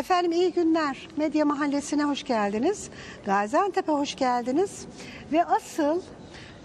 Efendim iyi günler. Medya Mahallesi'ne hoş geldiniz. Gaziantep'e hoş geldiniz. Ve asıl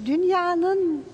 dünyanın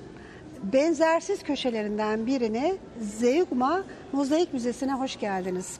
benzersiz köşelerinden birine Zeugma Mozaik Müzesi'ne hoş geldiniz.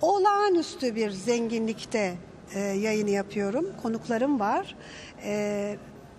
Olağanüstü bir zenginlikte e, yayını yapıyorum. Konuklarım var. E,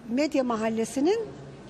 Medya Mahallesi'nin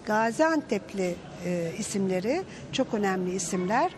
Gaziantep'li e, isimleri, çok önemli isimler.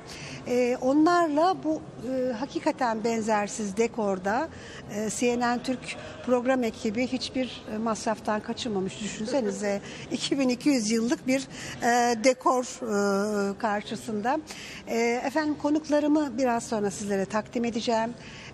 E, onlarla bu e, hakikaten benzersiz dekorda e, CNN Türk program ekibi hiçbir e, masraftan kaçınmamış düşünsenize. 2200 yıllık bir e, dekor e, karşısında. E, efendim konuklarımı biraz sonra sizlere takdim edeceğim.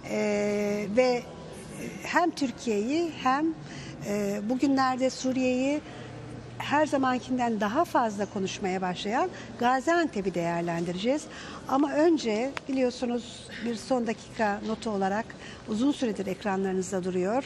E, ve hem Türkiye'yi hem e, bugünlerde Suriye'yi her zamankinden daha fazla konuşmaya başlayan Gaziantep'i değerlendireceğiz. Ama önce biliyorsunuz bir son dakika notu olarak uzun süredir ekranlarınızda duruyor.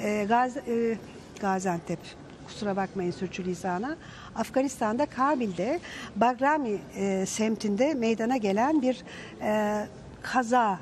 Ee, Gaz, e, Gaziantep kusura bakmayın sürçülisana. Afganistan'da Kabil'de Bagrami e, semtinde meydana gelen bir e, kaza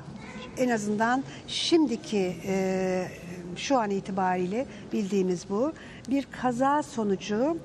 en azından şimdiki e, şu an itibariyle bildiğimiz bu. Bir kaza sonucu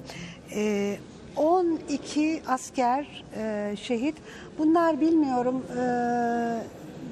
e, 12 asker e, şehit. Bunlar bilmiyorum e,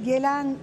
gelen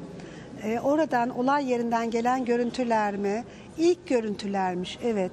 e, oradan olay yerinden gelen görüntüler mi? İlk görüntülermiş evet.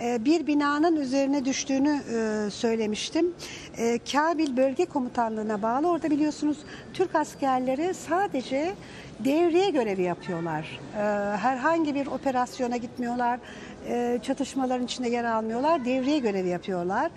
E, bir binanın üzerine düştüğünü e, söylemiştim. E, Kabil Bölge Komutanlığı'na bağlı. Orada biliyorsunuz Türk askerleri sadece devriye görevi yapıyorlar. E, herhangi bir operasyona gitmiyorlar. E, çatışmaların içinde yer almıyorlar. Devriye görevi yapıyorlar.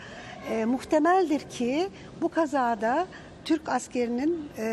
E, muhtemeldir ki bu kazada Türk askerinin e,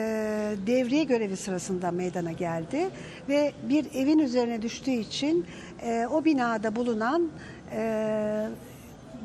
devriye görevi sırasında meydana geldi ve bir evin üzerine düştüğü için e, o binada bulunan e,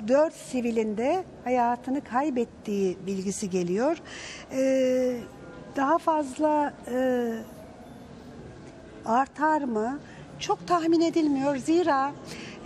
dört sivilin de hayatını kaybettiği bilgisi geliyor. E, daha fazla e, artar mı? Çok tahmin edilmiyor. Zira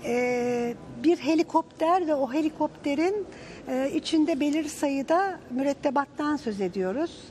e, bir helikopter ve o helikopterin e, içinde belirli sayıda mürettebattan söz ediyoruz.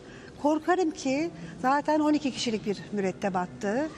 Korkarım ki zaten 12 kişilik bir mürettebattı.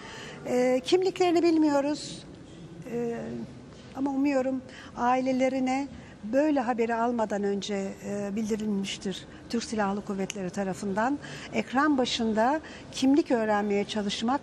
E, kimliklerini bilmiyoruz. E, ama umuyorum ailelerine böyle haberi almadan önce e, bildirilmiştir Türk Silahlı Kuvvetleri tarafından. Ekran başında kimlik öğrenmeye çalışmak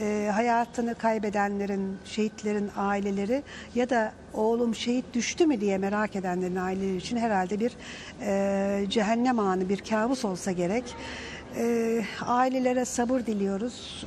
e, hayatını kaybedenlerin, şehitlerin aileleri ya da oğlum şehit düştü mü diye merak edenlerin aileleri için herhalde bir e, cehennem anı, bir kabus olsa gerek. Ailelere sabır diliyoruz.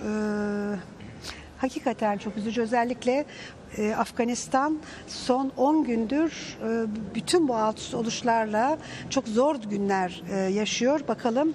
Hakikaten çok üzücü. Özellikle e, Afganistan son 10 gündür e, bütün bu alt oluşlarla çok zor günler e, yaşıyor. Bakalım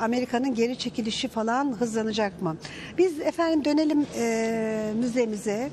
Amerika'nın geri çekilişi falan hızlanacak mı? Biz efendim dönelim müzemize.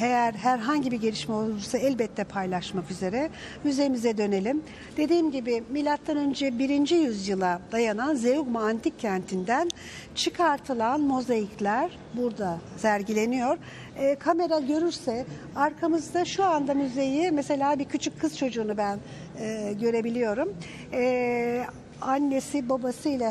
Eğer herhangi bir gelişme olursa elbette paylaşmak üzere müzemize dönelim. Dediğim gibi milattan önce 1. yüzyıla dayanan Zeugma antik kentinden çıkartılan mozaikler burada sergileniyor. E, kamera görürse arkamızda şu anda müzeyi mesela bir küçük kız çocuğunu ben e, görebiliyorum. E, annesi babasıyla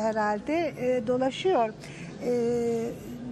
herhalde e, dolaşıyor. E,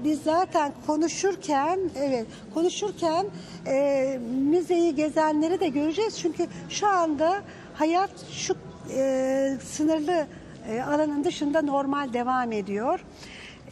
biz zaten konuşurken evet konuşurken e, müzeyi gezenleri de göreceğiz çünkü şu anda hayat şu e, sınırlı e, alanın dışında normal devam ediyor.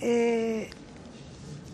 E,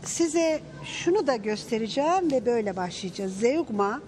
size şunu da göstereceğim ve böyle başlayacağız. Zeugma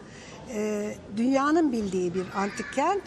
e, dünyanın bildiği bir antik kent.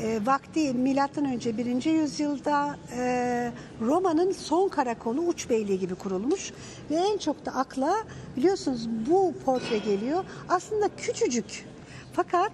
E, vakti milattan önce 1. yüzyılda e, Roma'nın son karakolu Uçbeyliği gibi kurulmuş ve en çok da akla biliyorsunuz bu portre geliyor. Aslında küçücük fakat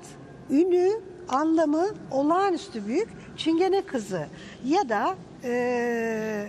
ünü, anlamı olağanüstü büyük Çingene kızı ya da e,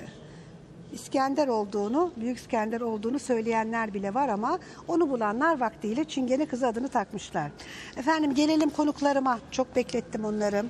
İskender olduğunu, Büyük İskender olduğunu söyleyenler bile var ama onu bulanlar vaktiyle Çingene kızı adını takmışlar. Efendim gelelim konuklarıma. Çok beklettim onları.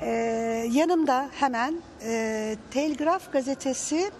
Ee, yanımda hemen e, Telgraf gazetesi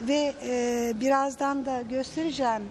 ve e, birazdan da göstereceğim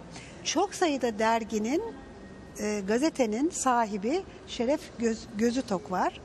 çok sayıda derginin e, gazetenin sahibi Şeref Göz, Gözü Tok var.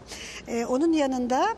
E, onun yanında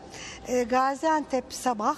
e, Gaziantep Sabah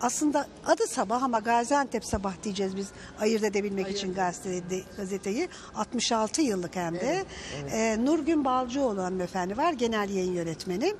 aslında adı sabah ama Gaziantep sabah diyeceğiz biz ayırt edebilmek için gazete, gazeteyi. 66 yıllık hem de. Ee, Nurgün Balcıoğlu hanımefendi var genel yayın yönetmeni.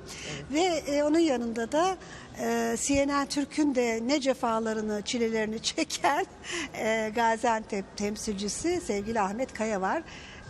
Ve e, onun yanında da e, CNN Türk'ün de ne cefalarını, çilelerini çeken e, Gaziantep temsilcisi sevgili Ahmet Kaya var.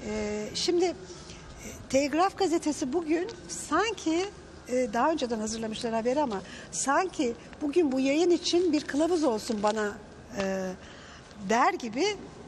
E, şimdi e, Telgraf gazetesi bugün sanki e, daha önceden hazırlamışlar haberi ama sanki bugün bu yayın için bir kılavuz olsun bana e, der gibi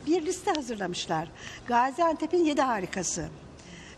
bir liste hazırlamışlar. Gaziantep'in yedi harikası.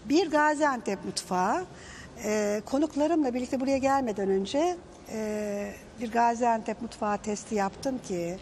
Bir Gaziantep mutfağı. E, konuklarımla birlikte buraya gelmeden önce e, bir Gaziantep mutfağı testi yaptım ki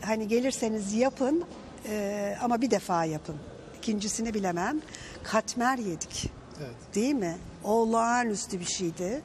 hani gelirseniz yapın e, ama bir defa yapın. İkincisini bilemem. Katmer yedik. Evet. Değil mi? Olağanüstü bir şeydi.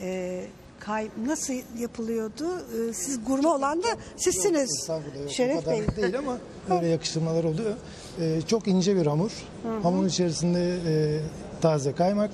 E, kay, nasıl yapılıyordu? E, siz gurme olan da sizsiniz. Yok, o Şeref Bey. değil ama öyle yakıştırmalar oluyor. Ee, çok ince bir hamur. Hamurun içerisinde e, taze kaymak,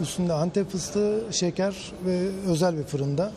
üstünde antep fıstığı, şeker ve özel bir fırında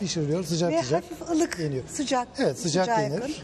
pişiriliyor. Sıcak Ve sıcak hafif ılık, yeniyor. sıcak. Evet, sıcak sıcağa yenir. yakın.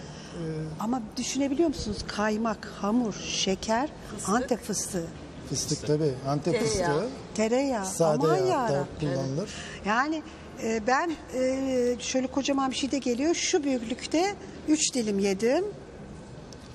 Ama düşünebiliyor musunuz? Kaymak, hamur, şeker, antep fıstığı, Fıstık tabii. Antep Tereyağı. fıstığı. tereyağı. Sade Aman yağda yarabbim. kullanılır. Yani e, ben e, şöyle kocaman bir şey de geliyor. Şu büyüklükte 3 dilim yedim.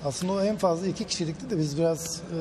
Aslında o en fazla iki kişilikti de biz biraz e,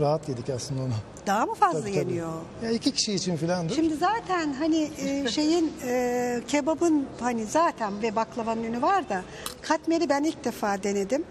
rahat yedik aslında onu. Daha mı fazla Tabii, tabii. yeniyor? Ya iki kişi için filandır. Şimdi zaten hani e, şeyin e, kebabın hani zaten ve baklavanın ünü var da katmeri ben ilk defa denedim.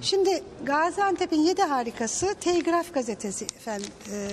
Şimdi Gaziantep'in yedi harikası Telgraf gazetesi efendim e,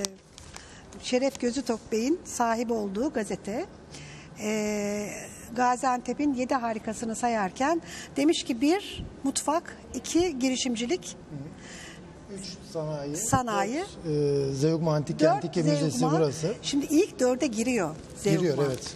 Şeref Gözütok Bey'in sahibi olduğu gazete. E, Gaziantep'in yedi harikasını sayarken demiş ki bir mutfak, iki girişimcilik, Üç sanayi. Sanayi. e, Zeugma Antik Antike Müzesi Zeugma. burası. Şimdi ilk dörde giriyor Zeugma. Giriyor, evet.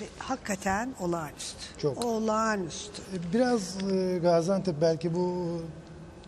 Ve hakikaten olağanüstü. Çok. Olağanüstü. E, Biraz e, Gaziantep belki bu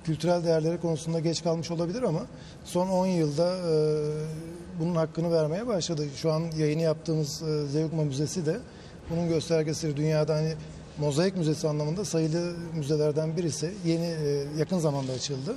kültürel değerleri konusunda geç kalmış olabilir ama son 10 yılda e, bunun hakkını vermeye başladı. Şu an yayını yaptığımız e, Zeugma Müzesi de bunun göstergesi dünyada hani mozaik müzesi anlamında sayılı müzelerden birisi. Yeni e, yakın zamanda açıldı.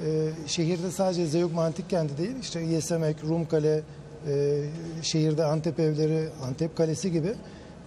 E, şehirde sadece Zeugma Antik Kenti değil işte Yesemek, Rumkale, e, şehirde Antep evleri, Antep Kalesi gibi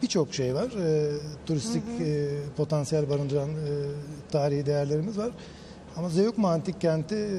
birçok şey var. E, turistik e, potansiyel barındıran e, tarihi değerlerimiz var. Ama Zeugma Antik Kenti e,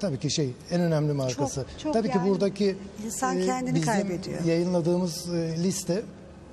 tabii ki şey en önemli markası. çok tabii ki yani buradaki insan e, kendini bizim kaybediyor. yayınladığımız e, liste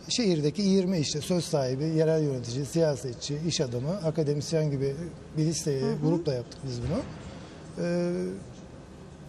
şehirdeki 20 işte söz sahibi, yerel yönetici, siyasetçi, iş adamı, akademisyen gibi bir liste grupla yaptık biz bunu. E,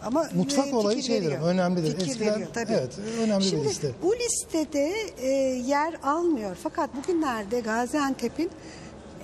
Ama Mutfak olayı şeydir, veriyor. önemlidir. Fikir Eskiden- veriyor tabii. evet, önemli bir Şimdi, liste. Bu listede e, yer almıyor. Fakat bugünlerde Gaziantep'in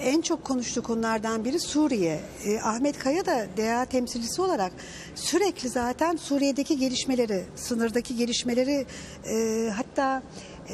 en çok konuştuğu konulardan biri Suriye. E, Ahmet Kaya da DEA temsilcisi olarak sürekli zaten Suriye'deki gelişmeleri, sınırdaki gelişmeleri e, hatta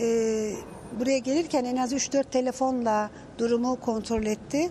e, buraya gelirken en az 3-4 telefonla durumu kontrol etti.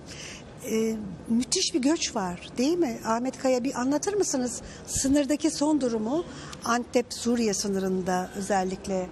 E, müthiş bir göç var değil mi? Ahmet Kaya bir anlatır mısınız sınırdaki son durumu? Antep Suriye sınırında özellikle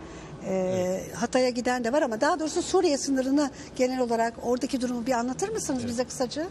e, Hatay'a giden de var ama daha doğrusu Suriye sınırını genel olarak oradaki durumu bir anlatır mısınız bize kısaca?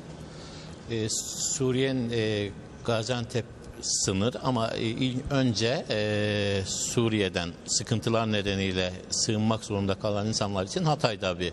E, Suriye'nin e, Gaziantep sınır ama e, önce e, Suriye'den sıkıntılar nedeniyle sığınmak zorunda kalan insanlar için Hatay'da bir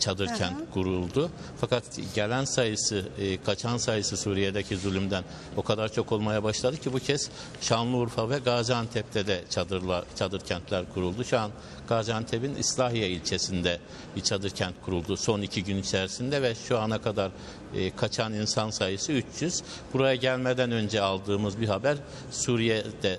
çadır Aha. kent kuruldu. Fakat gelen sayısı, e, kaçan sayısı Suriye'deki zulümden o kadar çok olmaya başladı ki bu kez Şanlıurfa ve Gaziantep'te de çadırlar, çadır kentler kuruldu. Şu an Gaziantep'in İslahiye ilçesinde bir çadır kent kuruldu son iki gün içerisinde ve şu ana kadar e, kaçan insan sayısı 300. Buraya gelmeden önce aldığımız bir haber Suriye'de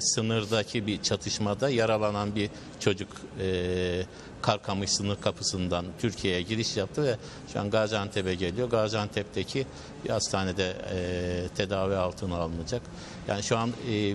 sınırdaki bir çatışmada yaralanan bir çocuk e, Karkamış sınır kapısından Türkiye'ye giriş yaptı ve şu an Gaziantep'e geliyor. Gaziantep'teki bir hastanede e, tedavi altına alınacak. Yani şu an e,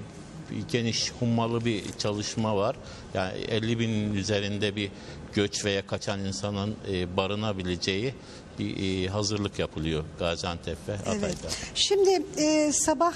geniş hummalı bir çalışma var. Yani 50 binin üzerinde bir göç veya kaçan insanın e, barınabileceği bir e, hazırlık yapılıyor Gaziantep ve Hatay'da. Şimdi e, sabah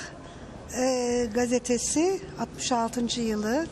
e, gazetesi 66. yılı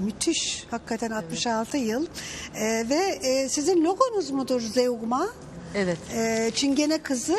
müthiş. Hakikaten 66 yıl. Ee, ve e, sizin logonuz mudur Zeugma? Evet. Ee, Çingene kızı.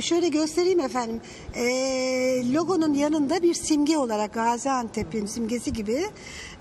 Şöyle göstereyim efendim. Ee, logonun yanında bir simge olarak Gaziantep'in simgesi gibi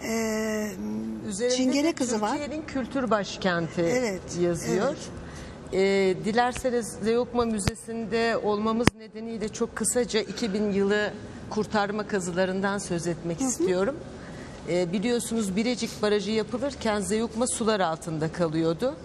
ee, Üzerinde Çingene kızı var. Türkiye'nin kültür başkenti Evet, yazıyor. evet. Ee, dilerseniz Zeugma Müzesi'nde olmamız nedeniyle çok kısaca 2000 yılı kurtarma kazılarından söz etmek istiyorum. Ee, biliyorsunuz Birecik Barajı yapılırken Zeugma sular altında kalıyordu.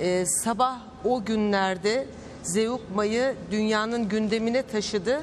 Ee, sabah o günlerde Zeugma'yı dünyanın gündemine taşıdı.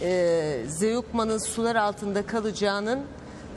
Ee, Zeugma'nın sular altında kalacağının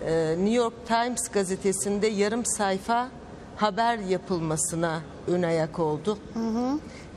e, New York Times gazetesinde yarım sayfa haber yapılmasına ön ayak oldu.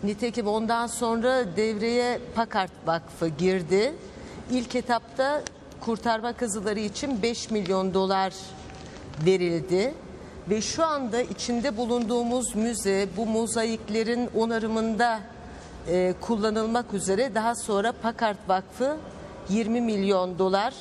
Nitekim ondan sonra devreye Packard Vakfı girdi. İlk etapta kurtarma kazıları için 5 milyon dolar verildi. Ve şu anda içinde bulunduğumuz müze bu mozaiklerin onarımında e, kullanılmak üzere daha sonra Packard Vakfı 20 milyon dolar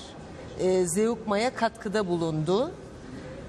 e, Zeugma'ya katkıda bulundu.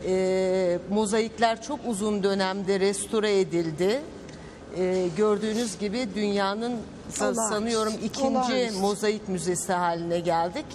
E, mozaikler çok uzun dönemde restore edildi. E, gördüğünüz gibi dünyanın Olağanüstü, sanıyorum ikinci olağanüstü. mozaik müzesi haline geldik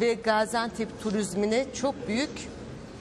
ve Gaziantep turizmine çok büyük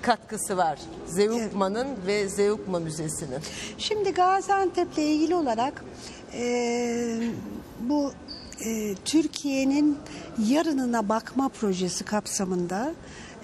katkısı var. Zeugma'nın ve Zeugma Müzesi'nin. Şimdi Gaziantep'le ilgili olarak e, bu e, Türkiye'nin yarınına bakma projesi kapsamında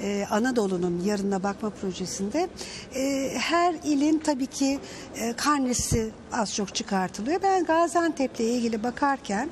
e, Anadolu'nun yarınına bakma projesinde e, her ilin tabii ki e, karnesi az çok çıkartılıyor. Ben Gaziantep'le ilgili bakarken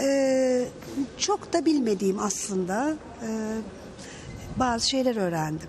e, çok da bilmediğim aslında e, bazı şeyler öğrendim.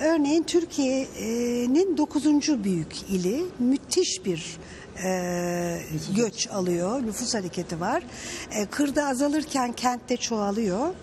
Örneğin Türkiye'nin 9. büyük ili müthiş bir e, göç alıyor, nüfus hareketi var. E, kırda azalırken kentte çoğalıyor.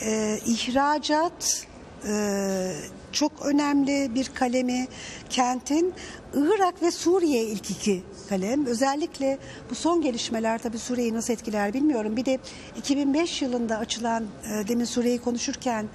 E, ihracat e, çok önemli bir kalemi kentin Irak ve Suriye ilk iki kalem. Özellikle bu son gelişmeler tabii Suriye'yi nasıl etkiler bilmiyorum. Bir de 2005 yılında açılan e, demin Suriye'yi konuşurken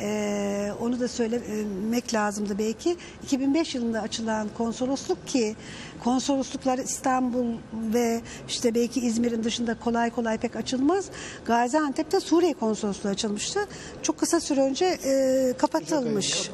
e, onu da söylemek lazımdı belki. 2005 yılında açılan konsolosluk ki konsolosluklar İstanbul ve işte belki İzmir'in dışında kolay kolay pek açılmaz. Gaziantep'te Suriye konsolosluğu açılmıştı. Çok kısa süre önce e, kapatılmış. Ayında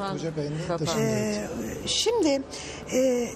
Kapan- taşındı. Ee, şimdi e,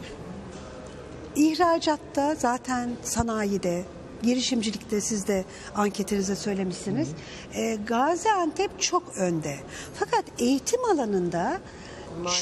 ihracatta zaten sanayide, girişimcilikte siz de anketinize söylemişsiniz. Ee, Gaziantep çok önde. Fakat eğitim alanında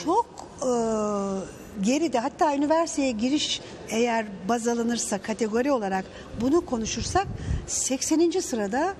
çok e, geride. Hatta üniversiteye giriş eğer baz alınırsa kategori olarak bunu konuşursak 80. sırada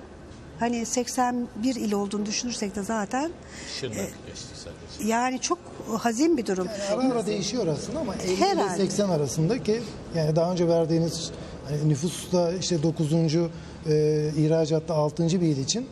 hani 81 il olduğunu düşünürsek de zaten Şırnak geçti sadece. yani çok hazin bir durum. Ara ara değişiyor aslında ama 50 ile Herhalde. 80 arasında ki yani daha önce verdiğiniz hani nüfusta işte 9. E, ihracatta 6. bir il için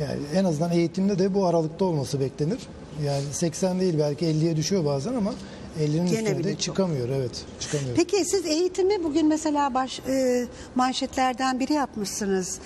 yani en azından eğitimde de bu aralıkta olması beklenir. Yani 80 değil belki 50'ye düşüyor bazen ama 50'nin Gene üstüne bile çıkamıyor evet çıkamıyor. Peki siz eğitimi bugün mesela baş, e, manşetlerden biri yapmışsınız.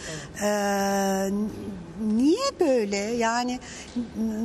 Ee, niye böyle? Yani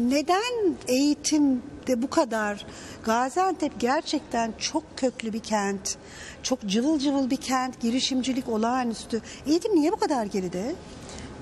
neden eğitimde bu kadar? Gaziantep gerçekten çok köklü bir kent. Çok cıvıl cıvıl bir kent. Girişimcilik olağanüstü. Eğitim niye bu kadar geride?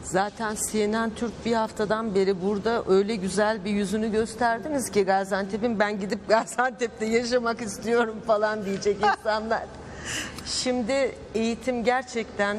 Zaten CNN Türk bir haftadan beri burada öyle güzel bir yüzünü gösterdiniz ki Gaziantep'in ben gidip Gaziantep'te yaşamak istiyorum falan diyecek insanlar. Şimdi eğitim gerçekten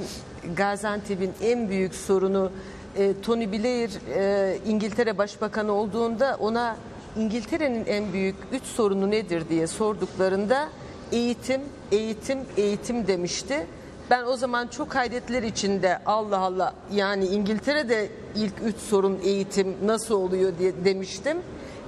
Gaziantep'in en büyük sorunu. E, Tony Blair e, İngiltere Başbakanı olduğunda ona İngiltere'nin en büyük üç sorunu nedir diye sorduklarında eğitim, eğitim, eğitim demişti. Ben o zaman çok hayretler içinde Allah Allah yani İngiltere'de ilk üç sorun eğitim nasıl oluyor diye demiştim.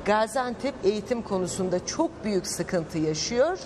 Gaziantep eğitim konusunda çok büyük sıkıntı yaşıyor.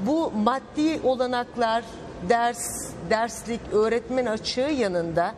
Bu maddi olanaklar, ders, derslik, öğretmen açığı yanında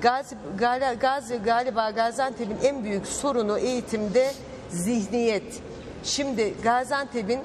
Gazi, Gazi, galiba Gaziantep'in en büyük sorunu eğitimde zihniyet. Şimdi Gaziantep'in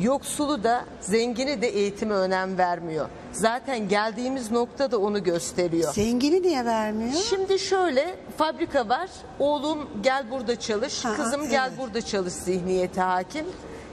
yoksulu da zengini de eğitime önem vermiyor. Zaten geldiğimiz nokta da onu gösteriyor. Zengini niye vermiyor? Şimdi şöyle fabrika var. Oğlum gel burada çalış. Ha, Kızım gel evet. burada çalış zihniyete hakim.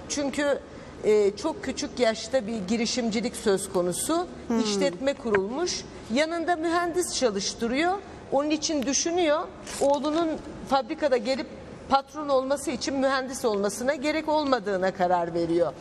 Çünkü e, çok küçük yaşta bir girişimcilik söz konusu. İşletme kurulmuş. Yanında mühendis çalıştırıyor. Onun için düşünüyor. Oğlunun fabrikada gelip patron olması için mühendis olmasına gerek olmadığına karar veriyor.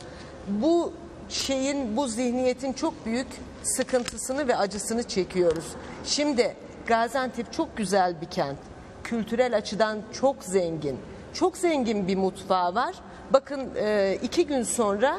Bu şeyin, bu zihniyetin çok büyük sıkıntısını ve acısını çekiyoruz. Şimdi Gaziantep çok güzel bir kent. Kültürel açıdan çok zengin. Çok zengin bir mutfağı var. Bakın e, iki gün sonra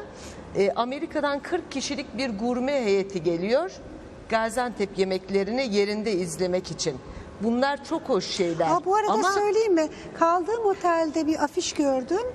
e, Amerika'dan 40 kişilik bir gurme heyeti geliyor. Gaziantep yemeklerini yerinde izlemek için. Bunlar çok hoş şeyler. Aa, bu arada Ama söyleyeyim mi? Kaldığım otelde bir afiş gördüm.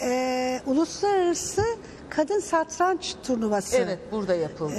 Ee, uluslararası kadın satranç turnuvası. evet burada yapıldı.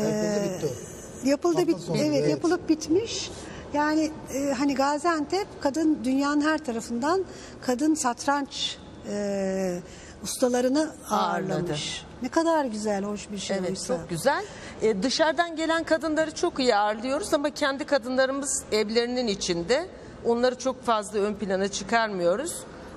Bitti o. Yapıldı bit sonu, evet, evet. yapılıp bitmiş. Yani e, hani Gaziantep kadın dünyanın her tarafından kadın satranç e, ustalarını Ağırladı. ağırlamış. Ne kadar güzel, hoş bir şey Evet oysa. çok güzel. Ee, dışarıdan gelen kadınları çok iyi ağırlıyoruz ama kendi kadınlarımız evlerinin içinde. Onları çok fazla ön plana çıkarmıyoruz.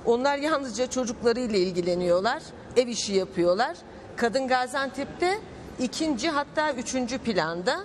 Onlar yalnızca çocuklarıyla ilgileniyorlar. Ev işi yapıyorlar. Kadın Gaziantep'te ikinci hatta üçüncü planda.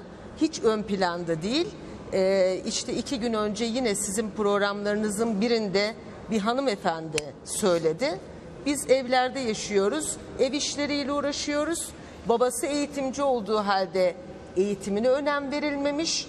Hiç ön planda değil. Ee, işte iki gün önce yine sizin programlarınızın birinde bir hanımefendi söyledi. Biz evlerde yaşıyoruz, ev işleriyle uğraşıyoruz. Babası eğitimci olduğu halde eğitimine önem verilmemiş.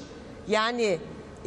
Yani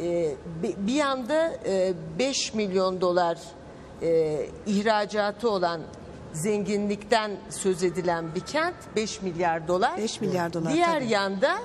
e, bi- bir yanda e, 5 milyon dolar e, ihracatı olan zenginlikten söz edilen bir kent 5 milyar dolar. 5 milyar dolar, Diğer tabii. yanda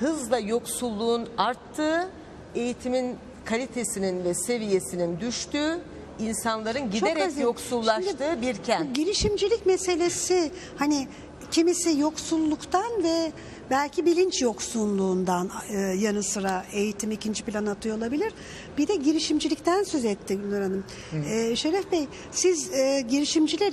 hızla yoksulluğun arttığı, eğitimin kalitesinin ve seviyesinin düştüğü, insanların giderek azim. yoksullaştığı Şimdi bir kent. Girişimcilik meselesi hani kimisi yoksulluktan ve belki bilinç yoksunluğundan e, yanı sıra eğitim ikinci plana atıyor olabilir. Bir de girişimcilikten söz etti Gülnur Hanım. E, Şeref Bey siz e, girişimciler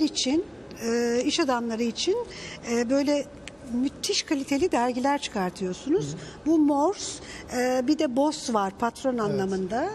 için, e, iş adamları için e, böyle müthiş kaliteli dergiler çıkartıyorsunuz. Bu Mors, e, bir de Boss var patron anlamında.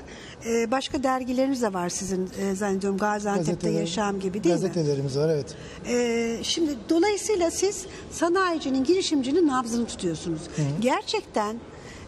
E, başka dergileriniz de var sizin e, zannediyorum Gaziantep'te Gazeteler- Yaşam gibi değil mi? Gazetelerimiz var evet. Ee, şimdi dolayısıyla siz sanayicinin, girişimcinin nabzını tutuyorsunuz. Gerçekten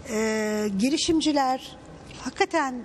e, girişimciler hakikaten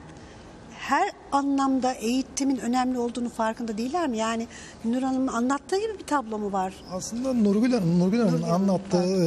her anlamda eğitimin önemli olduğunu farkında değiller mi? Yani Nur Hanım'ın anlattığı gibi bir tablo mu var? Aslında Nurgül Hanım, Nurgül Hanım'ın anlattığı e,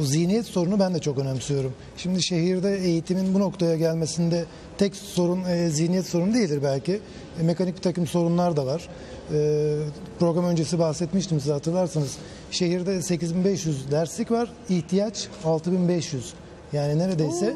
o zihniyet sorunu ben de çok önemsiyorum. Şimdi şehirde eğitimin bu noktaya gelmesinde tek sorun e, zihniyet sorunu değildir belki. E, mekanik bir takım sorunlar da var. E, program öncesi bahsetmiştim size hatırlarsanız. Şehirde 8500 derslik var, ihtiyaç 6500. Yani neredeyse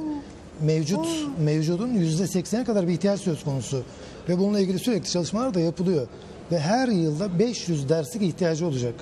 mevcut mevcudun yüzde seksene kadar bir ihtiyaç söz konusu ve bununla ilgili sürekli çalışmalar da yapılıyor ve her yılda 500 derslik ihtiyacı olacak.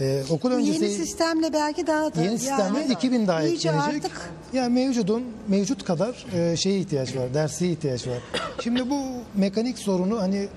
Ee, okul öncesi yeni sistemle belki daha da yeni sistemde yani 2000 daha eklenecek. artık Yani mevcudun mevcut kadar e, şeye ihtiyaç var, dersliğe ihtiyaç var. Şimdi bu mekanik sorunu hani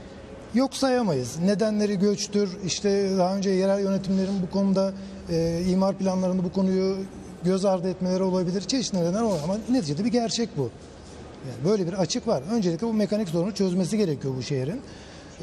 yok sayamayız. Nedenleri göçtür. İşte daha önce yerel yönetimlerin bu konuda e, imar planlarında bu konuyu göz ardı etmeleri olabilir. Çeşitli nedenler var ama neticede bir gerçek bu. Yani böyle bir açık var. Öncelikle bu mekanik sorunu çözmesi gerekiyor bu şehrin.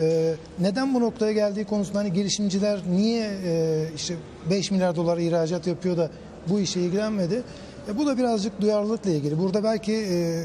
Ee, neden bu noktaya geldiği konusunda hani girişimciler niye e, işte 5 milyar dolar ihracat yapıyor da bu işe ilgilenmedi? E, bu da birazcık duyarlılıkla ilgili. Burada belki e,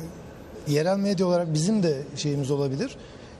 yerel medya olarak bizim de şeyimiz olabilir.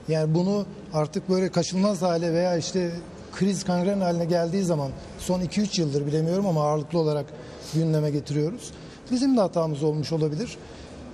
Yani bunu artık böyle kaçınılmaz hale veya işte kriz kangren haline geldiği zaman son 2-3 yıldır bilemiyorum ama ağırlıklı olarak gündeme getiriyoruz. Bizim de hatamız olmuş olabilir.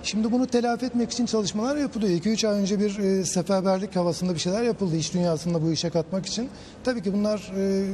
Şimdi bunu telafi etmek için çalışmalar yapılıyor. 2-3 ay önce bir e, seferberlik havasında bir şeyler yapıldı iş dünyasında bu işe katmak için. Tabii ki bunlar e,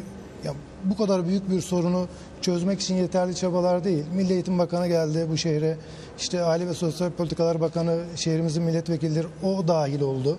ya bu kadar büyük bir sorunu çözmek için yeterli çabalar değil. Milli Eğitim Bakanı geldi bu şehre. İşte Aile ve Sosyal Politikalar Bakanı, şehrimizin milletvekilleri o dahil oldu.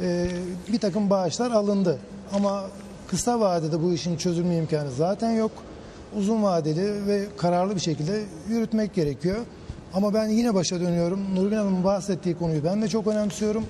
E, bir takım bağışlar alındı. Ama kısa vadede bu işin çözülme imkanı zaten yok. Uzun vadeli ve kararlı bir şekilde yürütmek gerekiyor. Ama ben yine başa dönüyorum. Nurgül Hanım'ın bahsettiği konuyu ben de çok önemsiyorum.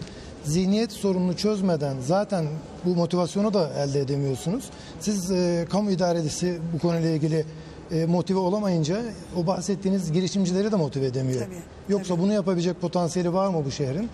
Zihniyet sorununu çözmeden zaten bu motivasyonu da elde edemiyorsunuz. Siz e, kamu idarecisi bu konuyla ilgili e, motive olamayınca o bahsettiğiniz girişimcileri de motive edemiyor. Tabii, Yoksa bunu yapabilecek potansiyeli var mı bu şehrin?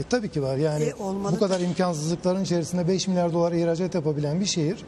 E tabii ki var. Yani E, olmalı. bu kadar imkansızlıkların içerisinde 5 milyar dolar ihracat yapabilen bir şehir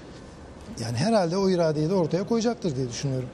yani herhalde o iradeyi de ortaya koyacaktır diye düşünüyorum.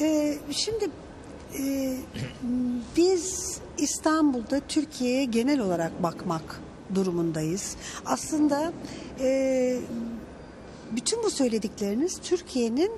Ee, şimdi e, biz İstanbul'da Türkiye'ye genel olarak bakmak durumundayız. Aslında e, bütün bu söyledikleriniz Türkiye'nin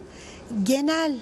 genel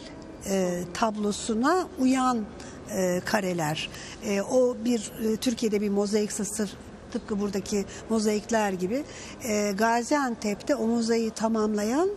e, tablosuna uyan e, kareler. E, o bir e, Türkiye'de bir mozaik sır tıpkı buradaki mozaikler gibi e, Gaziantep'te o mozaiği tamamlayan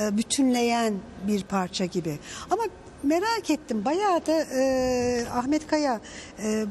e, bütünleyen bir parça gibi. Ama merak ettim bayağı da e, Ahmet Kaya e,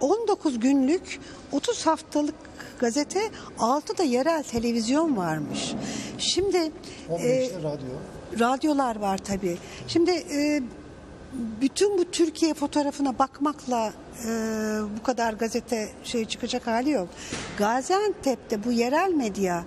19 günlük 30 haftalık gazete 6 da yerel televizyon varmış. Şimdi 15'te radyo. radyolar var tabii. Şimdi e, bütün bu Türkiye fotoğrafına bakmakla e, bu kadar gazete şey çıkacak hali yok. Gaziantep'te bu yerel medyanın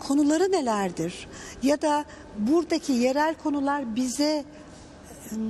konuları nelerdir? Ya da buradaki yerel konular bize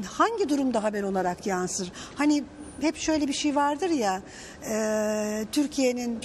hangi durumda haber olarak yansır? Hani hep şöyle bir şey vardır ya e, Türkiye'nin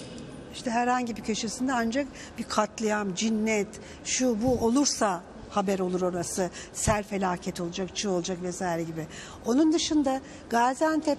işte herhangi bir köşesinde ancak bir katliam, cinnet, şu bu olursa haber olur orası. Sel felaket olacak, çığ olacak vesaire gibi. Onun dışında Gaziantep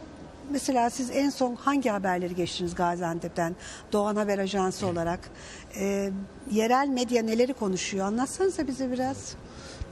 mesela siz en son hangi haberleri geçtiniz Gaziantep'ten Doğan Haber Ajansı olarak? E, yerel medya neleri konuşuyor? Anlatsanıza bize biraz.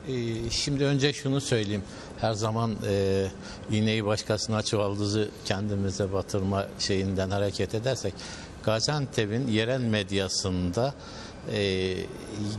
Ee, Şimdi önce şunu söyleyeyim. Her zaman e, iğneyi başkasına çuvaldızı kendimize batırma şeyinden hareket edersek Gaziantep'in yerel medyasında e,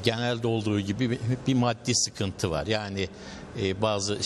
genelde olduğu gibi bir, bir maddi sıkıntı var. Yani e, bazı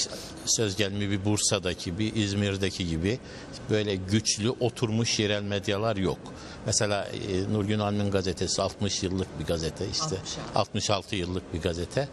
söz gelimi bir Bursa'daki, bir İzmir'deki gibi böyle güçlü oturmuş yerel medyalar yok. Mesela e, Nurgün Almin gazetesi 60 yıllık bir gazete işte 66 yıllık bir gazete.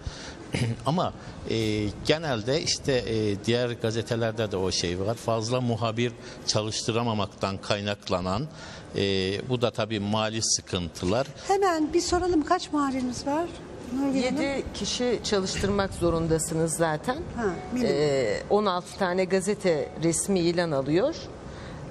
Ama e, genelde işte e, diğer gazetelerde de o şey var. Fazla muhabir çalıştıramamaktan kaynaklanan e, bu da tabii mali sıkıntılar. Hemen bir soralım kaç muhabirimiz var? Nurgül Hanım? 7 kişi çalıştırmak zorundasınız zaten. Ha. Ee, 16 tane gazete resmi ilan alıyor.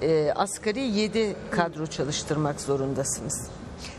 Ee, asgari 7 kadro çalıştırmak zorundasınız.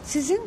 Sizin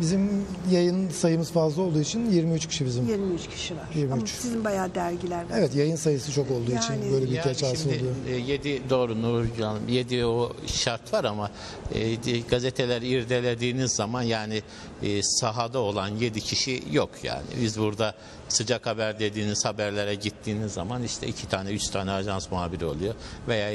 Bizim yayın sayımız fazla olduğu için 23 kişi bizim. 23 kişi var. 23. Ama sizin bayağı dergiler var. Evet yayın sayısı çok olduğu Yani- için böyle bir ihtiyaç hasıl oluyor. 7 doğru Nurgül Hanım 7 o şart var ama e, gazeteler irdelediğiniz zaman yani e, sahada olan 7 kişi yok yani. Biz burada sıcak haber dediğiniz haberlere gittiğiniz zaman işte iki tane üç tane ajans muhabiri oluyor veya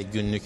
günlük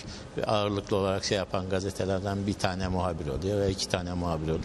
ağırlıklı olarak şey yapan gazetelerden bir tane muhabir oluyor veya iki tane muhabir oluyor.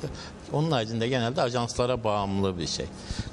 Onun haricinde genelde ajanslara bağımlı bir şey.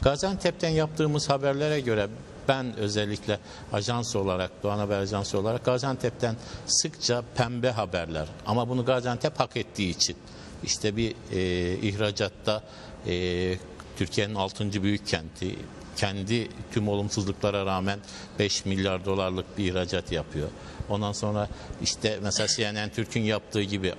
Gaziantep'ten yaptığımız haberlere göre ben özellikle ajans olarak, Doğan Haber Ajansı olarak Gaziantep'ten sıkça pembe haberler ama bunu Gaziantep hak ettiği için işte bir e, ihracatta e, Türkiye'nin 6. büyük kenti kendi tüm olumsuzluklara rağmen 5 milyar dolarlık bir ihracat yapıyor. Ondan sonra işte mesela CNN Türk'ün yaptığı gibi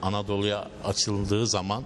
Anadolu'ya açıldığı zaman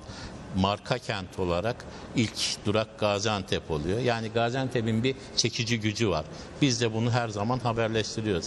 marka kent olarak ilk durak Gaziantep oluyor. Yani Gaziantep'in bir çekici gücü var. Biz de bunu her zaman haberleştiriyoruz.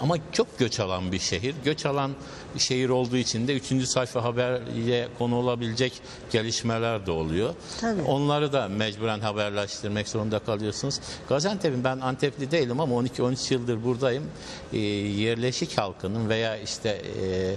Ama çok göç alan bir şehir. Göç alan bir şehir olduğu için de 3. sayfa haberle konu olabilecek gelişmeler de oluyor. Tabii. Onları da mecburen haberleştirmek zorunda kalıyorsunuz. Gaziantep'in ben Antepli değilim ama 12-13 yıldır buradayım. Ee, yerleşik halkının veya işte e,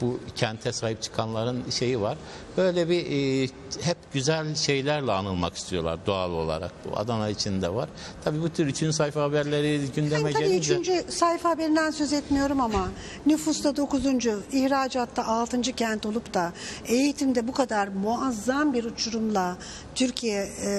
bu kente sahip çıkanların şeyi var. Böyle bir e, hep güzel şeylerle anılmak istiyorlar doğal olarak. Bu Adana için de var. Tabii bu tür üçüncü sayfa haberleri gündeme Ben tabii gelince üçüncü sayfa haberinden söz etmiyorum ama nüfusta dokuzuncu, ihracatta altıncı kent olup da eğitimde bu kadar muazzam bir uçurumla Türkiye e,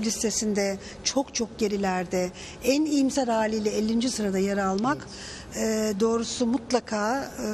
listesinde çok çok gerilerde en iyimser haliyle 50. sırada yer almak e, doğrusu mutlaka e,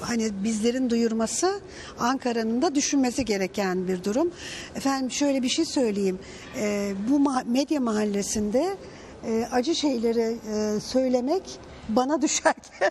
hani bizlerin duyurması Ankara'nın da düşünmesi gereken bir durum. Efendim şöyle bir şey söyleyeyim. E, bu ma- medya mahallesinde e, acı şeyleri e, söylemek bana düşerken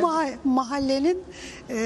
Ma- mahallenin e,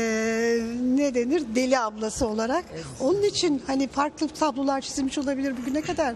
ne denir deli ablası olarak. Onun için hani farklı tablolar çizilmiş olabilir bugüne kadar.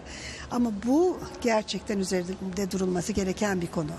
Ama bu gerçekten üzerinde durulması gereken bir konu.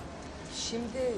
Şimdi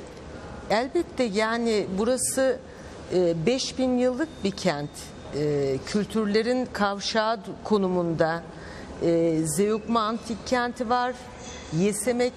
elbette yani burası e, 5000 yıllık bir kent. E, Kültürlerin kavşağı konumunda. E, Zeugma Antik Kenti var. Yesemek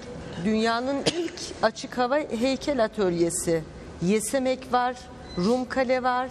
dünyanın ilk açık hava heykel atölyesi. Yesemek var, Rum Kale var,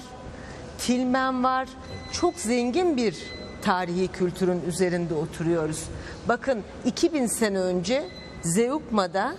Tilmen var. Çok zengin bir tarihi kültürün üzerinde oturuyoruz. Bakın 2000 sene önce Zeugma'da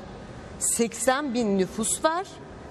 80 bin nüfus var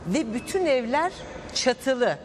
ve bütün evler çatılı.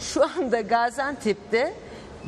Şu anda Gaziantep'te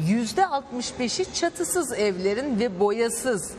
yüzde 65'i çatısız evlerin ve boyasız.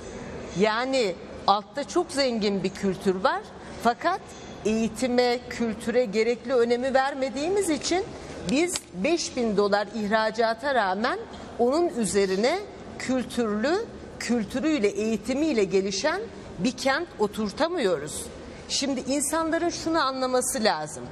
Yani altta çok zengin bir kültür var. Fakat eğitime, kültüre gerekli önemi vermediğimiz için biz 5000 dolar ihracata rağmen onun üzerine kültürlü, kültürüyle, eğitimiyle gelişen bir kent oturtamıyoruz. Şimdi insanların şunu anlaması lazım.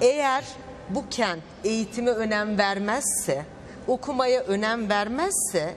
Eğer bu kent eğitime önem vermezse, okumaya önem vermezse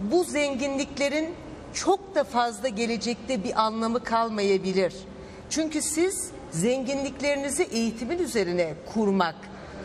bu zenginliklerin çok da fazla gelecekte bir anlamı kalmayabilir. Çünkü siz zenginliklerinizi eğitimin üzerine kurmak,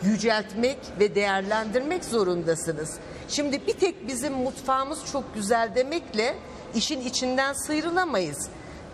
yüceltmek ve değerlendirmek zorundasınız. Şimdi bir tek bizim mutfağımız çok güzel demekle işin içinden sıyrılamayız.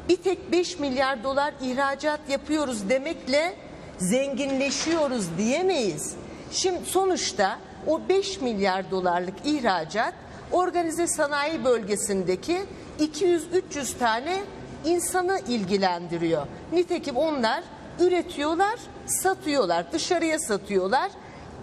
Bir tek 5 milyar dolar ihracat yapıyoruz demekle zenginleşiyoruz diyemeyiz. Şimdi sonuçta o 5 milyar dolarlık ihracat organize sanayi bölgesindeki 200-300 tane insanı ilgilendiriyor. Nitekim onlar üretiyorlar, satıyorlar, dışarıya satıyorlar.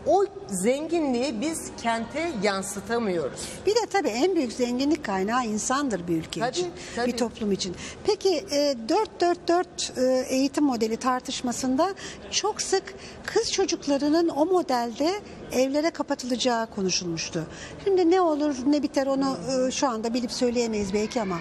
O zenginliği biz kente yansıtamıyoruz. Bir de tabii en büyük zenginlik kaynağı insandır bir ülke Tabii, için, tabii. bir toplum için. Peki e, 4-4-4 e, eğitim modeli tartışmasında çok sık kız çocuklarının o modelde evlere kapatılacağı konuşulmuştu. Şimdi ne olur ne biter onu e, şu anda bilip söyleyemeyiz belki ama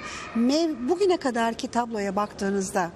bugüne kadarki tabloya baktığınızda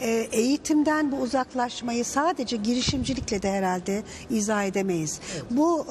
e, eğitimden bu uzaklaşmayı sadece girişimcilikle de herhalde izah edemeyiz. Bu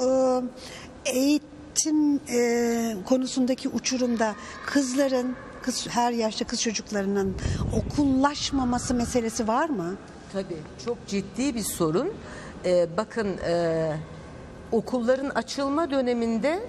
e, eğitim e, konusundaki uçurumda kızların kız her yaşta kız çocuklarının okullaşmaması meselesi var mı? Tabii çok ciddi bir sorun. Ee, bakın e, okulların açılma döneminde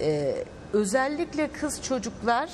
e, özellikle kız çocuklar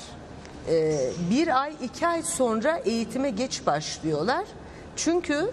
e, bir ay iki ay sonra eğitime geç başlıyorlar. Çünkü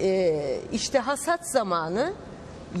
e, işte hasat zamanı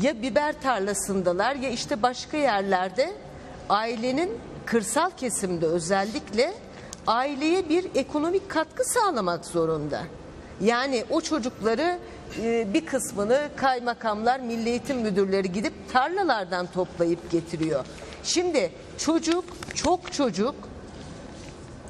ya biber tarlasındalar ya işte başka yerlerde ailenin kırsal kesimde özellikle aileye bir ekonomik katkı sağlamak zorunda. Yani o çocukları e, bir kısmını kaymakamlar, milli eğitim müdürleri gidip tarlalardan toplayıp getiriyor. Şimdi çocuk, çok çocuk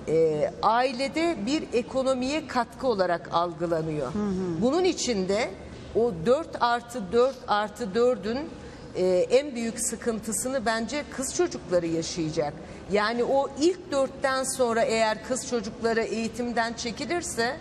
e, ailede bir ekonomiye katkı olarak algılanıyor. Bunun içinde o 4 artı 4 artı 4'ün e, en büyük sıkıntısını bence kız çocukları yaşayacak. Yani o ilk dörtten sonra eğer kız çocukları eğitimden çekilirse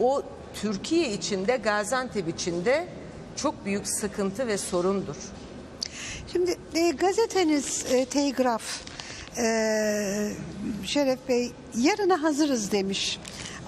o Türkiye içinde Gaziantep içinde çok büyük sıkıntı ve sorundur. Şimdi e, gazeteniz e, Telgraf e, Şeref Bey yarına hazırız demiş.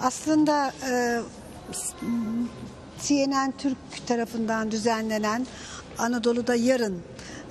Aslında e, CNN Türk tarafından düzenlenen Anadolu'da yarın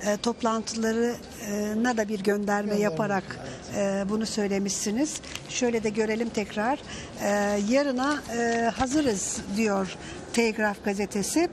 e, toplantılarına da bir gönderme yaparak e, bunu söylemişsiniz. Şöyle de görelim tekrar. E, yarına e, hazırız diyor Telgraf gazetesi.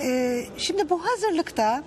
E, şimdi bu hazırlıkta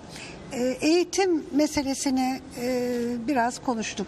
eğitim meselesini e, biraz konuştuk.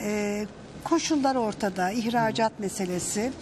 E, koşullar ortada, ihracat meselesi.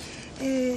E,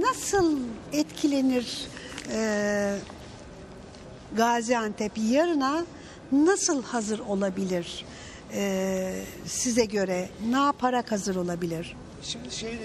nasıl etkilenir e, Gaziantep yarına nasıl hazır olabilir e, size göre? Ne yaparak hazır olabilir? Şimdi şey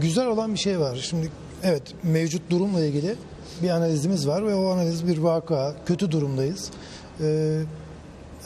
güzel olan bir şey var. Şimdi evet mevcut durumla ilgili bir analizimiz var ve o analiz bir vaka. Kötü durumdayız. Ee,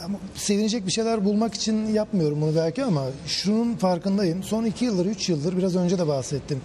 ama sevinecek bir şeyler bulmak için yapmıyorum bunu belki ama şunun farkındayım. Son iki yıldır, üç yıldır biraz önce de bahsettim.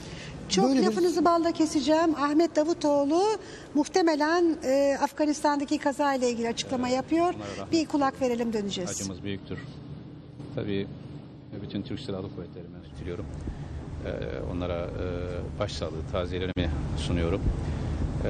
Çok Böyle bir- lafınızı balla keseceğim. Ahmet Davutoğlu muhtemelen e, Afganistan'daki kaza ile ilgili açıklama yapıyor. Bir kulak verelim döneceğiz. Acımız büyüktür. Tabii bütün Türk Silahlı Kuvvetlerime diliyorum. Ee, onlara e, başsağlığı, taziyelerimi sunuyorum. Ee,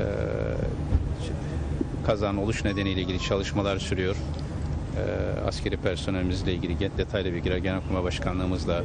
kazanın oluş nedeniyle ilgili çalışmalar sürüyor. E, askeri personelimizle ilgili detaylı bilgiler Genelkurmay Başkanlığımızla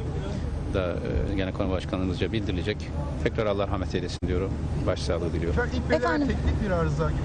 da e, Genelkurmay Başkanlığımızca bildirilecek. Tekrar Allah rahmet eylesin diyorum. Başsağlığı diliyorum. Efendim? teknik bir arıza gibi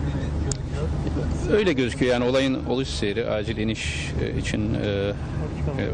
gözüküyor. Öyle gözüküyor yani olayın oluş seyri acil iniş e, için e, e, e,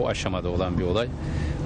o aşamada olan bir olay.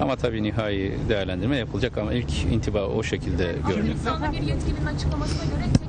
Ama tabii nihai değerlendirme yapılacak ama ilk intiba o şekilde görünüyor. Bir yetkilinin açıklamasına göre.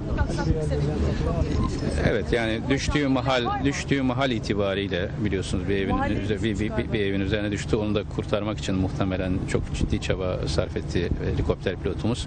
Evet yani düştüğü mahal düştüğü mahal itibariyle biliyorsunuz bir evin bir, bir, bir, bir evin üzerine düştü. Onu da kurtarmak için muhtemelen çok ciddi çaba sarf etti helikopter pilotumuz.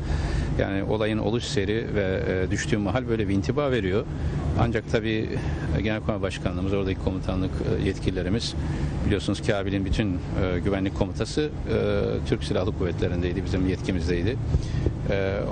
Yani olayın oluş seri ve e, düştüğü mahal böyle bir intiba veriyor. Ancak tabii e, Genelkurmay Başkanlığımız, oradaki komutanlık e, yetkililerimiz biliyorsunuz Kabil'in bütün güvenlik komutası Türk Silahlı Kuvvetleri'ndeydi, bizim yetkimizdeydi.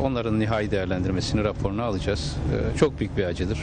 Onların nihai değerlendirmesini, raporunu alacağız. E, çok büyük bir acıdır.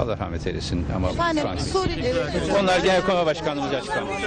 Allah rahmet eylesin ama an- Suriye onlar Genelkurmay Başkanlığımız açıklamış.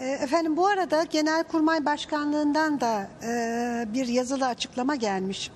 E, Efendim bu arada Genelkurmay Başkanlığından da e, bir yazılı açıklama gelmiş.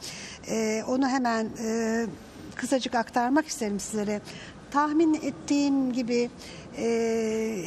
E, onu hemen e, kısacık aktarmak isterim sizlere. Tahmin ettiğim gibi e,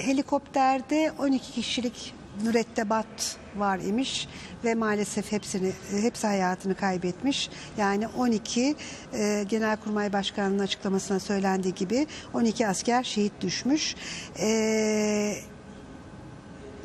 helikopterde 12 kişilik mürettebat var imiş ve maalesef hepsini hepsi hayatını kaybetmiş. Yani 12 e, Genelkurmay Başkanlığı'nın açıklamasına söylendiği gibi 12 asker şehit düşmüş. E,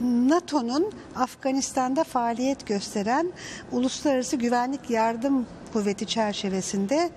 NATO'nun Afganistan'da faaliyet gösteren Uluslararası Güvenlik Yardım Kuvveti çerçevesinde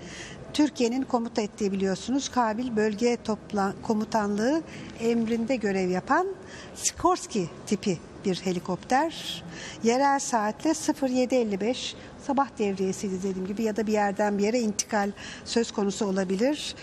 Türkiye'nin komuta ettiği biliyorsunuz Kabil Bölge Topla Komutanlığı emrinde görev yapan Sikorsky tipi bir helikopter. Yerel saatle 07.55 sabah devriyesiydi dediğim gibi ya da bir yerden bir yere intikal söz konusu olabilir.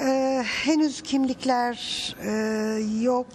Ee, henüz kimlikler e, yok.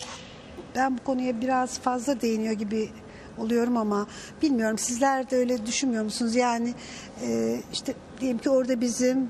Ben bu konuya biraz fazla değiniyor gibi oluyorum ama bilmiyorum sizler de öyle düşünmüyor musunuz? Yani e, işte diyelim ki orada bizim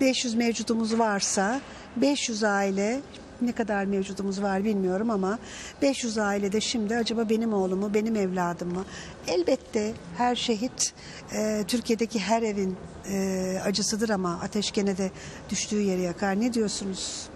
500 mevcudumuz varsa 500 aile ne kadar mevcudumuz var bilmiyorum ama 500 ailede şimdi acaba benim oğlum mu benim evladım mı? Elbette her şehit e, Türkiye'deki her evin e, acısıdır ama ateş gene de düştüğü yeri yakar. Ne diyorsunuz?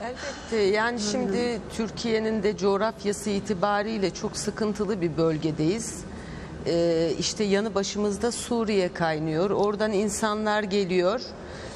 Elbette yani şimdi Türkiye'nin de coğrafyası itibariyle çok sıkıntılı bir bölgedeyiz. Ee, işte yanı başımızda Suriye kaynıyor. Oradan insanlar geliyor.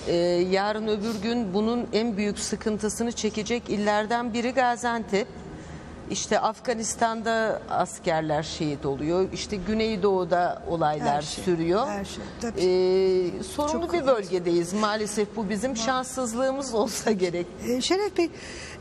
Ee, yarın öbür gün bunun en büyük sıkıntısını çekecek illerden biri Gaziantep. İşte Afganistan'da askerler şehit oluyor. İşte Güneydoğu'da olaylar Her şey, sürüyor. her şey, tabii. Ee, sorunlu Çok bir evet. bölgedeyiz. Maalesef bu bizim şanssızlığımız olsa gerek. Ee, Şeref Bey,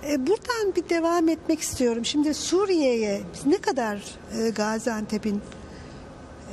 e, buradan bir devam etmek istiyorum. Şimdi Suriye'ye ne kadar e, Gaziantep'in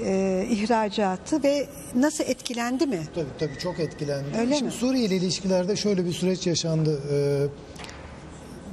e, ihracatı ve nasıl etkilendi mi? Tabii tabii çok etkilendi. Öyle Şimdi mi? Suriye ile ilişkilerde şöyle bir süreç yaşandı. Ee,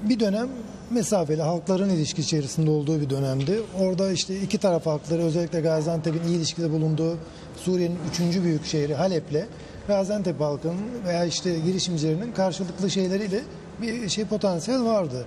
bir dönem mesafeli halkların ilişki içerisinde olduğu bir dönemdi. Orada işte iki taraf halkları özellikle Gaziantep'in iyi ilişkide bulunduğu Suriye'nin üçüncü büyük şehri Halep'le Gaziantep halkının veya işte girişimcilerinin karşılıklı şeyleriyle bir şey potansiyel vardı.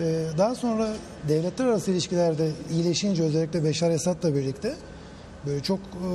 Ee, daha sonra devletler arası ilişkilerde iyileşince özellikle Beşar Esad'la birlikte Böyle çok e,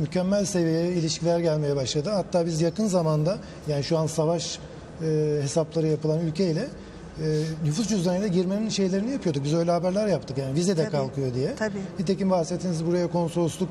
mükemmel seviyeye ilişkiler gelmeye başladı. Hatta biz yakın zamanda yani şu an savaş e, hesapları yapılan ülkeyle e, nüfus cüzdanıyla girmenin şeylerini yapıyorduk. Biz öyle haberler yaptık yani vize de Tabii, kalkıyor diye. tabii. Nitekim bahsettiğiniz buraya konsolosluk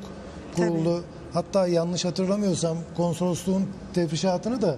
kuruldu. Hatta yanlış hatırlamıyorsam konsolosluğun tefrişatını da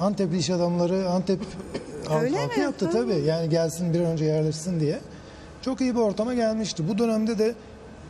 Antepli iş adamları Antep Öyle halkı mi? yaptı Hı. tabii. Yani gelsin bir an önce yerleşsin diye. Çok iyi bir ortama gelmişti. Bu dönemde de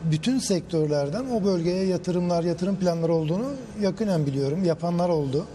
bütün sektörlerden o bölgeye yatırımlar, yatırım planları olduğunu yakinen biliyorum. Yapanlar oldu.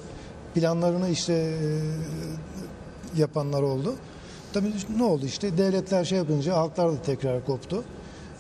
Planlarını işte e, yapanlar oldu. Tabii ne oldu işte devletler şey yapınca halklar da tekrar koptu.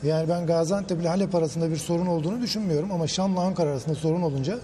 Yani ben Gaziantep ile Halep arasında bir sorun olduğunu düşünmüyorum ama Şam'la Ankara arasında sorun olunca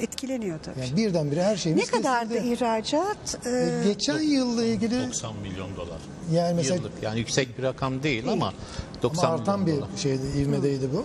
Etkileniyor tabii. yani birdenbire her şeyimiz ne kadardı kesildi. ihracat? Ee, E, Geçen yılla ilgili 90 milyon dolar. Yani mesela- Yıllık. Yani yüksek bir rakam değil ama 90 Ama artan bir dolar. şeydi, ivmedeydi bu.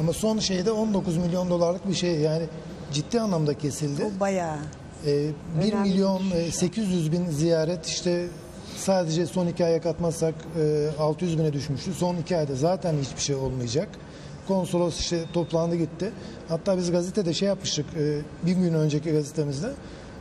Ama son şeyde 19 milyon dolarlık bir şey yani ciddi anlamda kesildi. o bayağı. Ee, 1 Önemli. milyon e, 800 bin ziyaret işte sadece son iki aya katmazsak e, 600 bine düşmüştü. Son iki ayda zaten hiçbir şey olmayacak. Konsolos işte toplandı gitti. Hatta biz gazetede şey yapmıştık e, bir gün önceki gazetemizde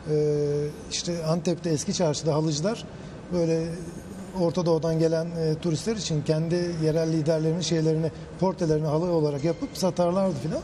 e, işte Antep'te eski çarşıda halıcılar böyle Orta Doğu'dan gelen e, turistler için kendi yerel liderlerinin şeylerini portrelerini halı olarak yapıp satarlardı filan.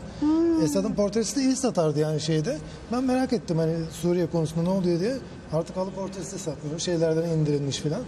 Esad'ın portresi de iyi satardı yani şeyde. Ben merak ettim hani Suriye konusunda ne oluyor diye. Artık halı portresi de satmıyor. Şeylerden indirilmiş filan.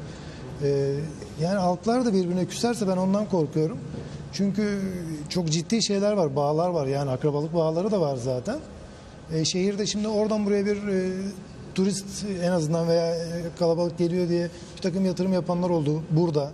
Ee, yani halklar da birbirine küserse ben ondan korkuyorum. Çünkü çok ciddi şeyler var, bağlar var. Yani akrabalık bağları da var zaten. Ee, şehirde şimdi oradan buraya bir e, turist en azından veya e, kalabalık geliyor diye bir takım yatırım yapanlar oldu burada.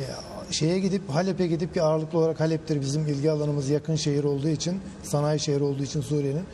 Ya, şeye gidip Halep'e gidip ki ağırlıklı olarak Halep'tir bizim ilgi alanımız yakın şehir olduğu için, sanayi şehri olduğu için Suriye'nin.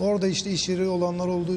Orada işte iş yeri olanlar oldu,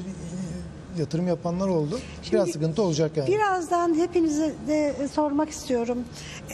yatırım yapanlar oldu. Biraz Şimdi sıkıntı olacak yani. Birazdan hepinize de sormak istiyorum.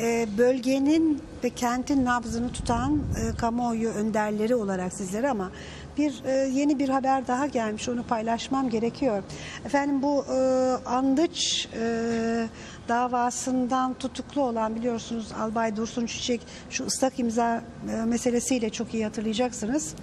Ee, bölgenin ve kentin nabzını tutan e, kamuoyu önderleri olarak sizlere ama bir e, yeni bir haber daha gelmiş. Onu paylaşmam gerekiyor. Efendim bu e, Andıç e, davasından tutuklu olan biliyorsunuz Albay Dursun Çiçek şu ıslak imza e, meselesiyle çok iyi hatırlayacaksınız.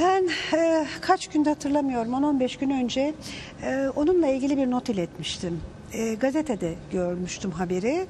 Ben e, kaç günde hatırlamıyorum 10-15 gün önce e, onunla ilgili bir not iletmiştim. E, gazetede görmüştüm haberi.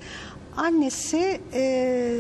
Annesi e,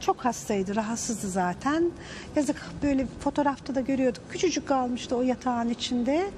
çok hastaydı, rahatsızdı zaten. Yazık böyle fotoğrafta da görüyorduk. Küçücük kalmıştı o yatağın içinde.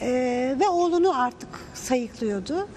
E, ve oğlunu artık sayıklıyordu.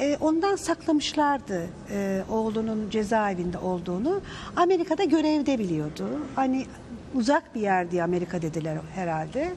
E, ondan saklamışlardı e, oğlunun cezaevinde olduğunu. Amerika'da görevde biliyordu. Hani uzak bir yer diye Amerika dediler herhalde.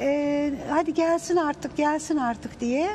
E, hadi gelsin artık, gelsin artık diye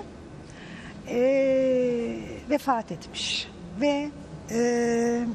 e, vefat etmiş. Ve e,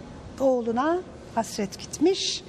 oğluna hasret gitmiş.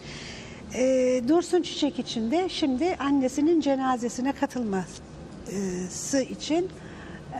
E, Dursun Çiçek için de şimdi annesinin cenazesine katılması için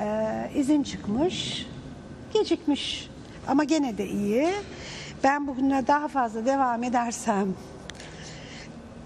e, izin çıkmış. Gecikmiş ama gene de iyi. Ben bugüne daha fazla devam edersem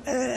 e,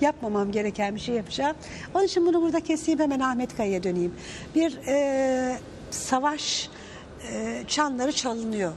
yapmamam gereken bir şey yapacağım. Onun için bunu burada keseyim hemen Ahmet Kaya'ya döneyim. Bir e, savaş e, çanları çalınıyor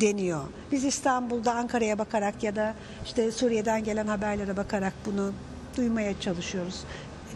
deniyor. Biz İstanbul'da Ankara'ya bakarak ya da işte Suriye'den gelen haberlere bakarak bunu duymaya çalışıyoruz.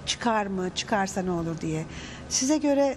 Çıkar mı, çıkarsa ne olur diye. Size göre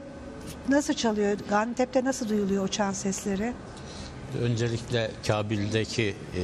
nasıl çalıyor? Gaziantep'te nasıl duyuluyor o çan sesleri? Öncelikle Kabil'deki e,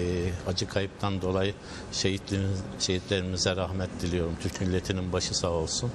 acı kayıptan dolayı şehitlerimiz, şehitlerimize rahmet diliyorum. Türk milletinin başı sağ olsun.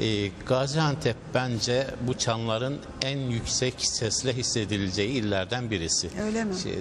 E, Gaziantep bence bu çanların en yüksek sesle hissedileceği illerden birisi. Öyle mi? Şey,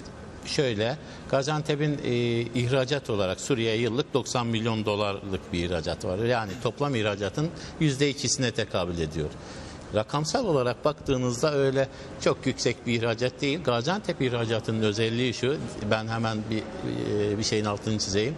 şöyle, Gaziantep'in e, ihracat olarak Suriye'ye yıllık 90 milyon dolarlık bir ihracat var. Yani toplam ihracatın %2'sine tekabül ediyor. Rakamsal olarak baktığınızda öyle çok yüksek bir ihracat değil. Gaziantep ihracatının özelliği şu, ben hemen bir, e, bir şeyin altını çizeyim.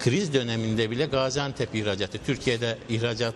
Kriz döneminde bile Gaziantep ihracatı, Türkiye'de ihracat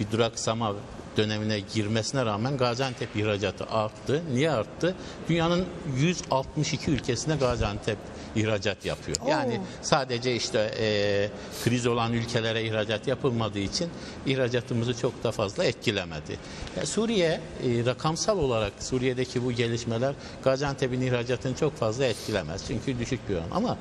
bir duraksama dönemine girmesine rağmen Gaziantep ihracatı arttı. Niye arttı? Dünyanın 162 ülkesine Gaziantep ihracat yapıyor. Yani sadece işte e, kriz olan ülkelere ihracat yapılmadığı için ihracatımızı çok da fazla etkilemedi. Ya Suriye e, rakamsal olarak Suriye'deki bu gelişmeler Gaziantep'in ihracatını çok fazla etkilemez. Çünkü düşük bir oran. Ama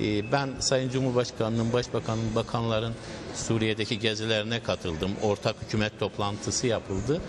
e, ben Sayın Cumhurbaşkanı'nın, Başbakan'ın, bakanların Suriye'deki gezilerine katıldım. Ortak hükümet toplantısı yapıldı.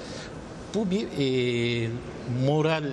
Bu bir e, moral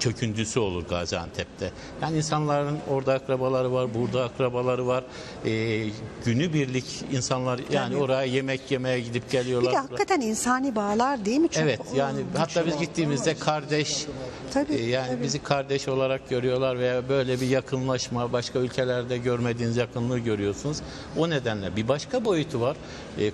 çöküntüsü olur Gaziantep'te. Yani insanların orada akrabaları var, burada akrabaları var. E, günübirlik insanlar yani Tabii. oraya yemek yemeye gidip Bir geliyorlar. de hakikaten insani bağlar değil mi? Çok Evet yani hatta biz gittiğimizde kardeş Tabii, e, yani tabii. bizi kardeş olarak görüyorlar veya böyle bir yakınlaşma başka ülkelerde görmediğiniz yakınlığı görüyorsunuz. O nedenle bir başka boyutu var. E,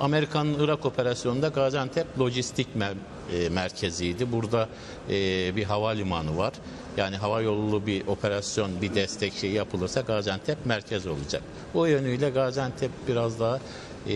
Amerikan Irak operasyonunda Gaziantep lojistik mer- e, merkeziydi. Burada e, bir havalimanı var. Yani hava yollu bir operasyon, bir destek şey yapılırsa Gaziantep merkez olacak. O yönüyle Gaziantep biraz daha e,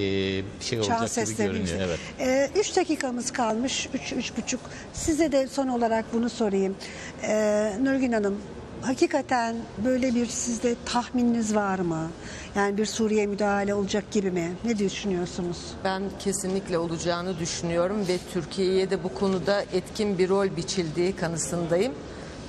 şey olacak Çan gibi görünüyor. Evet. Ee, üç dakikamız kalmış. Üç, üç buçuk. Size de son olarak bunu sorayım. Ee, Nurgün Hanım, hakikaten böyle bir sizde tahmininiz var mı? Yani bir Suriye müdahale olacak gibi mi? Ne düşünüyorsunuz? Ben kesinlikle olacağını düşünüyorum ve Türkiye'ye de bu konuda etkin bir rol biçildiği kanısındayım.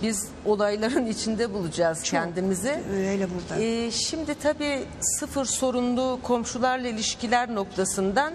biz olayların içinde bulacağız kendimizi. Öyle burada. Ee, şimdi tabii sıfır sorunlu komşularla ilişkiler noktasından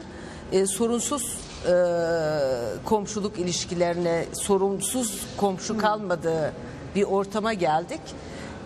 e, sorunsuz e, komşuluk ilişkilerine sorunsuz komşu kalmadığı bir ortama geldik.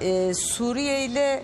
E, Suriye ile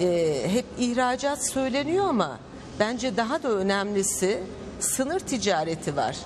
e, hep ihracat söyleniyor ama bence daha da önemlisi sınır ticareti var.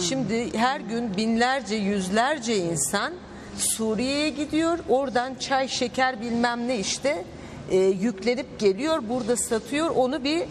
Şimdi her gün binlerce yüzlerce insan Suriye'ye gidiyor oradan çay şeker bilmem ne işte e, yüklenip geliyor burada satıyor onu bir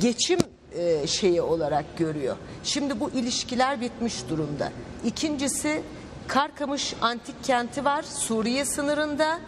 geçim e, şeyi olarak görüyor. Şimdi bu ilişkiler bitmiş durumda. İkincisi Karkamış antik kenti var Suriye sınırında.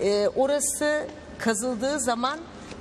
E, orası kazıldığı zaman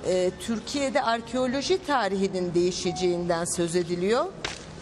e, Türkiye'de arkeoloji tarihinin değişeceğinden söz ediliyor.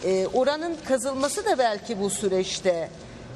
E, oranın kazılması da belki bu süreçte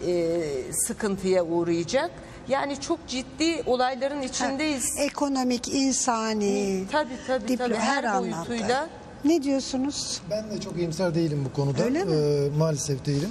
e, sıkıntıya uğrayacak. Yani çok ciddi olayların içindeyiz. Ekonomik, insani, Tabii, tabii, diplo- tabii. her, Her anlamda. boyutuyla. Ne diyorsunuz? Ben de çok iyimser değilim bu konuda. Öyle mi? Ee, maalesef değilim.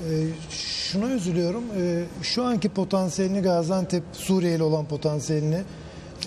Ee, şuna üzülüyorum. Ee, şu anki potansiyelini Gaziantep Suriyeli olan potansiyelini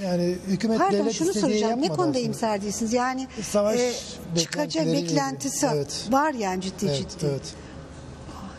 yani hükümet Pardon devlet şunu soracağım. Ne konuda aslında. imser değilsiniz? Yani Savaş e, çıkacak beklentisi. Evet. var yani ciddi Evet, ciddi. evet.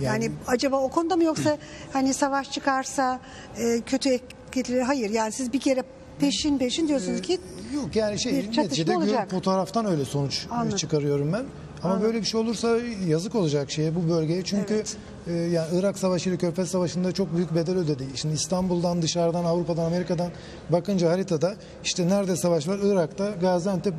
Yani, acaba o konuda mı yoksa hani savaş çıkarsa e, kötü etkileri hayır yani siz bir kere peşin peşin diyorsunuz ki Yok yani şey neticede olacak. fotoğraftan öyle sonuç Anladım. çıkarıyorum ben. Ama böyle bir şey olursa yazık olacak şeye bu bölgeye. Çünkü Evet. e, yani Irak Savaşı ile Körfez Savaşı'nda çok büyük bedel ödedi. Şimdi İstanbul'dan, dışarıdan, Avrupa'dan, Amerika'dan bakınca haritada işte nerede savaş var? Irak'ta, Gaziantep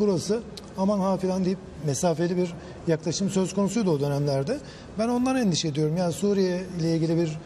burası. Aman ha filan deyip mesafeli bir yaklaşım söz konusuydu o dönemlerde. Ben ondan endişe ediyorum. Yani Suriye ile ilgili bir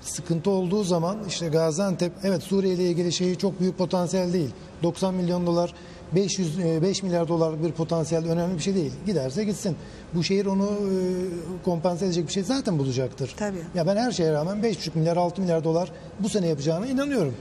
sıkıntı olduğu zaman işte Gaziantep evet Suriye ile ilgili şeyi çok büyük potansiyel değil. 90 milyon dolar 500 e, 5 milyar dolar bir potansiyel önemli bir şey değil. Giderse gitsin. Bu şehir onu e, kompanse edecek bir şey zaten bulacaktır. Tabii. Ya ben her şeye rağmen 5,5 milyar 6 milyar dolar bu sene yapacağına inanıyorum.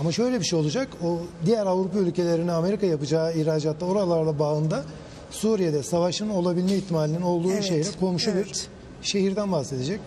Ama şöyle bir şey olacak. O diğer Avrupa ülkelerine Amerika yapacağı ihracatta oralarla bağında Suriye'de savaşın olabilme ihtimalinin olduğu Evet, şehre komşu evet. bir şehirden bahsedecek.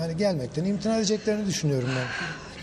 Yani gelmekten imtina edeceklerini düşünüyorum ben.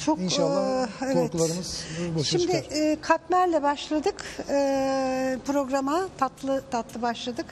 Çok İnşallah e, evet. korkularımız boşa Şimdi çıkar. katmerle başladık e, programa tatlı tatlı başladık.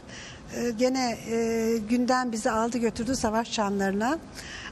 E, gene e, günden bizi aldı götürdü savaş çanlarına.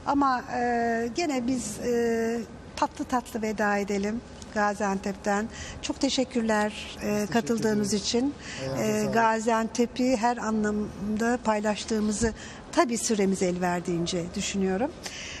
Ama e, gene biz e, tatlı tatlı veda edelim. Gaziantep'ten. Çok teşekkürler e, katıldığınız için. E, Gaziantep'i her anlamda paylaştığımızı tabii süremiz el verdiğince düşünüyorum.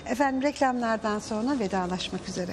Efendim reklamlardan sonra vedalaşmak üzere.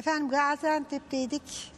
Efendim Gaziantep'teydik.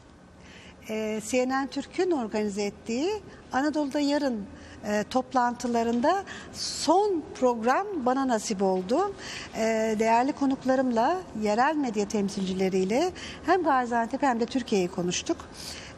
Ee, CNN Türk'ün organize ettiği Anadolu'da Yarın e, toplantılarında son program bana nasip oldu. Ee, değerli konuklarımla, yerel medya temsilcileriyle hem Gaziantep hem de Türkiye'yi konuştuk.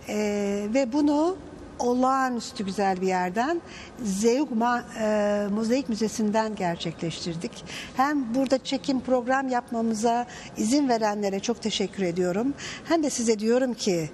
Ee, ve bunu olağanüstü güzel bir yerden Zeug Ma- e, Mozaik Müzesi'nden gerçekleştirdik. Hem burada çekim program yapmamıza izin verenlere çok teşekkür ediyorum. Hem de size diyorum ki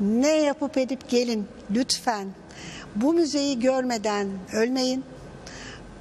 ne yapıp edip gelin lütfen bu müzeyi görmeden ölmeyin.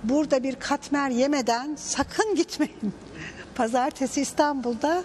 Burada bir katmer yemeden sakın gitmeyin. Pazartesi İstanbul'da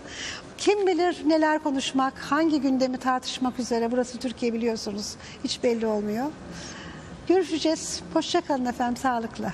kim bilir neler konuşmak, hangi gündemi tartışmak üzere. Burası Türkiye biliyorsunuz. Hiç belli olmuyor. Görüşeceğiz. Hoşçakalın efendim, sağlıkla.